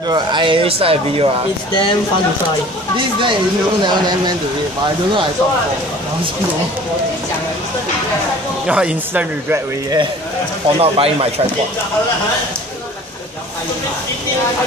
No, I start a video ah. It's damn fun to try. This guy is never never never meant to it, but I don't know I thought for. Your instant regret way yeah, for not buying my tripod.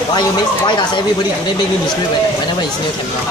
Why you make? Why does everybody today make me discreet when- whenever it's near camera?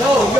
No,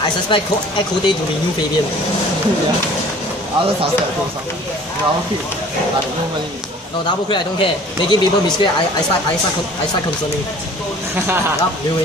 I suspect Echo Day to be new Fabian. Double quick? No double quick, I don't care. Making people miss quick, I I start I start I start consulting. 哈哈，明白。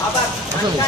Double quick.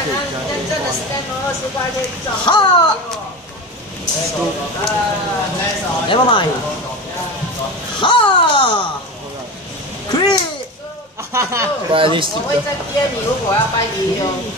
真正的十点钟二十块钱一张。哈。Come on. 哈。Quick. 哈哈，不会在 DM 如果要 buy DM.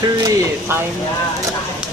Quick time.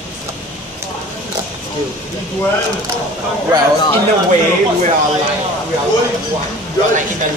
Well, in a way, we are like we are like one. We are like in the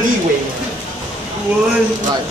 leeway. Leeway. Right.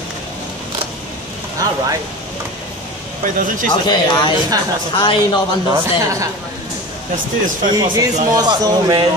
Alright. But it doesn't change Okay, the I kind of understand. The still is five It is more so, man.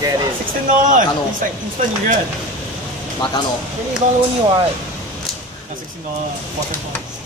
Get it. Sixteen dollars. Hello. It's like instant you get. Macano. Twenty dollar only what? Sixteen dollars. Bottom points.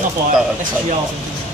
Not for SGL or something.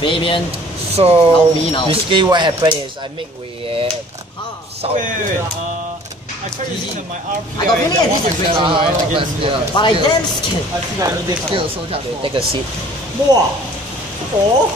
Fabian. So me now. basically what happened is I make with Ha. South. Wait, wait, wait. Uh, I tried using my RP. I got feeling that this is great, Uh, but still. but I damn scared. I feel like I need this. So much Take a seat. Wow. Oh.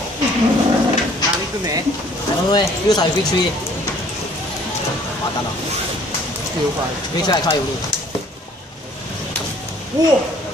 I don't know eh, feels like victory. Macano. Still five. Victory I try only.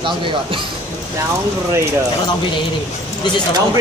Downgrade what? Cannot downgrade anything. This is the wrong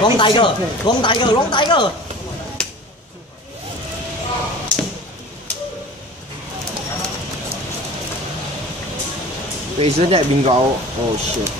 Wrong tiger. Wrong tiger. Wrong tiger. Wait, isn't that bingo? Oh shit.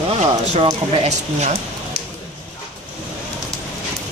Ah, so compare SP huh?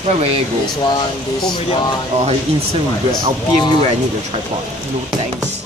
Where will you go? This one. This one. Oh, I instant regret. I'll PM you when I need the tripod. No thanks.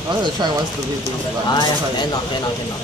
I wanted to try one stupid thing, but I cannot, cannot, cannot.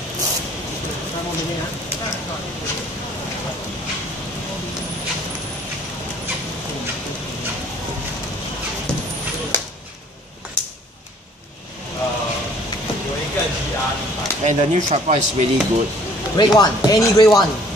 And the new tripod is really good. Grade one. Any grade one.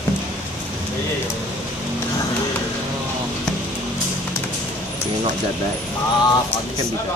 Not that bad. Ah, fun. Can be better.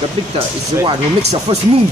The picture is the one who makes the first move.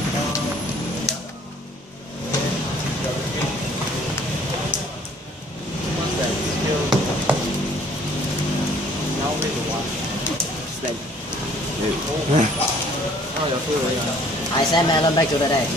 I send Melon back to the deck.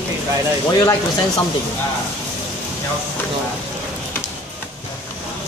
Would you like to send something?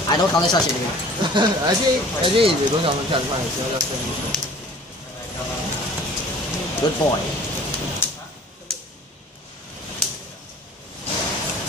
I don't counter such anything. actually, actually, if you don't have to find yourself, just send it. Good boy.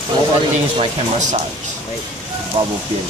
Nobody thinks my camera sucks. Wait, Bubble pin.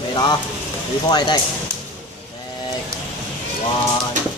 wait ah. Before I attack. Attack. One.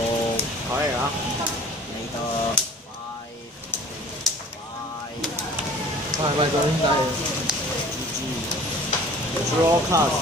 Zero. Correct, ah. Later. Five. Five. Why, why, don't die. Draw card.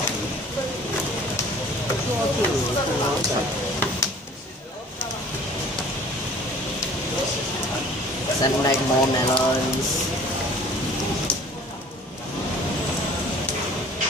Send back more melons.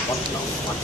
What the what?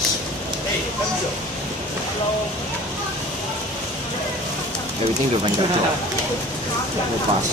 Everything to Vanguard drop. No pass.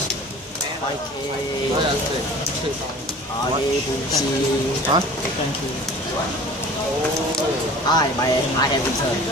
5K. 我想睡，睡着。 I 不行。 Huh? I my I have returned.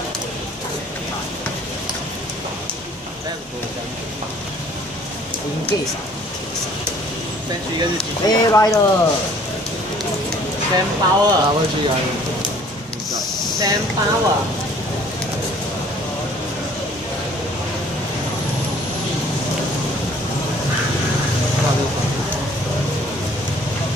Engage 啊 A Rider Sam Power， Double G 啊， Sam Power，那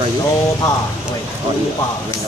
就係攞趴，喂，攞趴咁樣。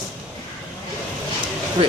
喂，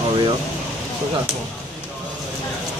後面咯，收下先。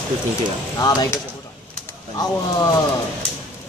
就進去啦。啊，嚟個全部打。好啊，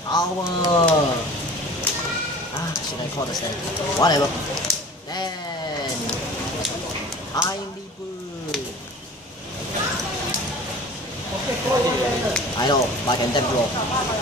好啊。啊，現在 call 的聲，我嚟咯。Then kindly boo。係咯，買緊 temple。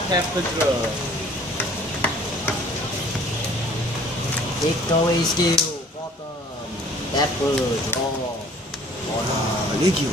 temple。Victory skill bottom dapper draw honor Legion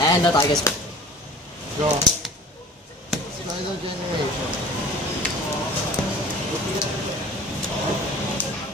and the tiger spell Draw. Spider generation.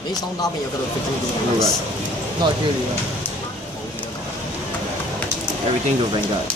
This don't me you're gonna quickly do No this Not really. uh. Everything to Vanguard.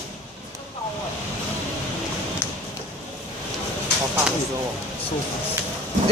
放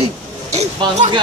假 Bangga.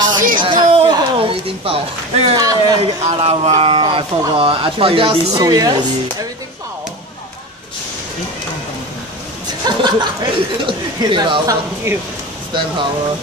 Everything pao. Hey, Alama, I forgot. I thought you already sold it already. Everything pao. Hitting power. Stem power.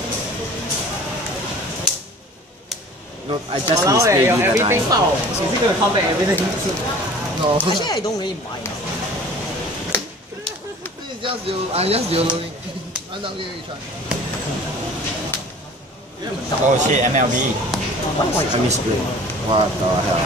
No, I just oh, misplayed. Everything pao. So you're gonna come back everything. No. Actually, I don't really mind. this is just you. I'm just you. I'm not really trying. Oh shit, MLB. I missed it. What the hell?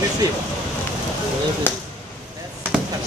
Let see. Let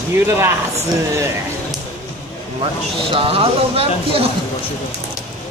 see. You the. Much shallow that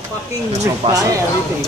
Fucking retire everything.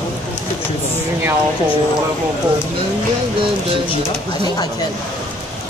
I think I can.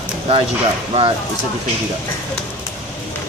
Died you got, but it's a different you.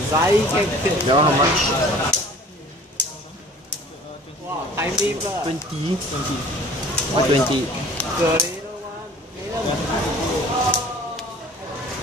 Zai how much? Wow, I leave. Uh, 20. 20. 20.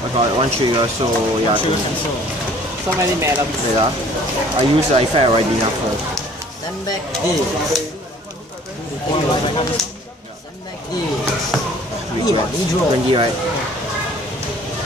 I got one trigger, so yeah. So many melons. Yeah. I use the effect already now for. Send back this. Send back this. 20, right?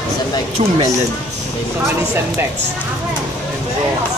Stand back Two melon. So many sandbags. And balls.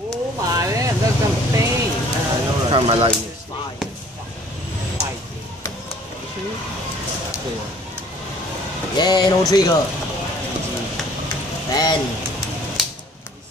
Oh my man, that's something. Try my luck next. five yeah no trigger then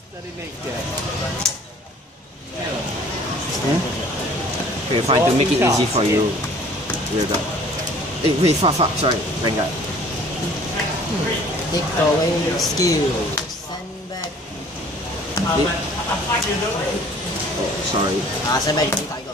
Study make that. Okay, fine. To make it easy for you. Here we go. Hey, wait, fuck, fuck. Sorry, Vanguard. take away skill stand back Oh, sorry. ah stand back 睇個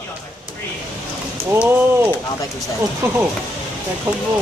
Oh! now back to stand Oh! That combo.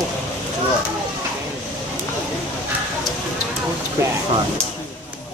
Quick fine.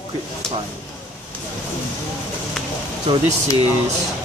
Quick fine. So this is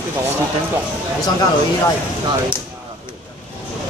呢个我冇听过。你想加女拉加女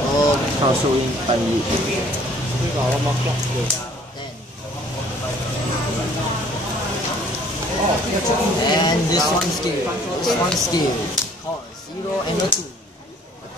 哦 Council in Tanyi. 呢个我冇听 then and this one skill this one skill called zero and a two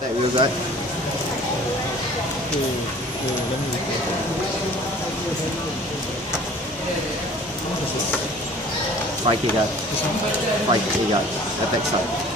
Attack real guard. Five K guard. Five K guard. Attack side.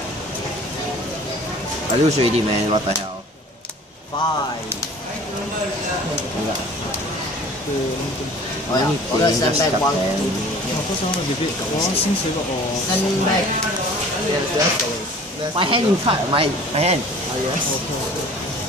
I lose already man, what the hell. five Vanguard. oh yeah Anything, order stand just back cut one them. stand back yes that's the way My hand in cut. My my hand. Ah yes.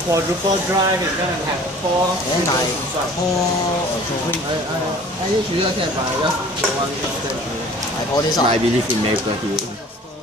Quadruple drive is gonna have four. then I call or three I I I usually can buy just the one stand power. I call this I up believe in miracle here.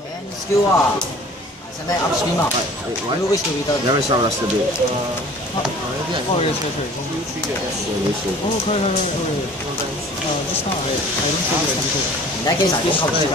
and skill ah stand back upstream up Wait, what? you wish to return You haven't sold us a bit. 啊，有点。哦，有车腿，从 U 区嘅。 So this is 哦，可以可以可以可以。呃，just now I I don't think it's complicated. in that case I don't count it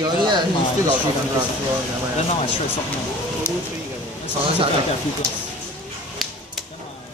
有啲人 he still got three hundred so never Then mind. now I straight stop now. U 3嘅。好像系 I get a few glass.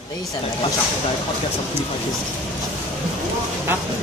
they stand back But and shot I caught get some pretty five cases.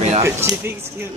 Wait ah. Cheating skill.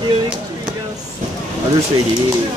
Healing triggers. I lose already.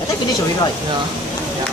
I think finish already right Yeah.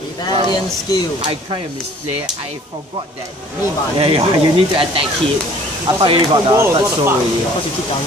we Valiant skill. I kind of misplay. I forgot that. Me man. Yeah, yeah. You need to attack it. I thought you got the third soul already. Because you keep down.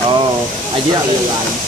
Oh, I didn't realize.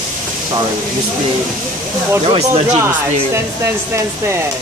Sorry, misplay. That was legit mistake. stand, stand, stand, stand.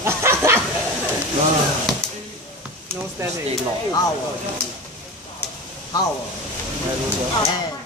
No standing. Power. Power. And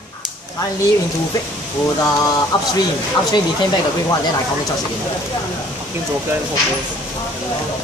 I leave into to the upstream. Upstream became back the green one, then I counter charge again. Fucking broken, hopeless.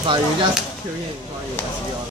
But you just kill him before you SB on.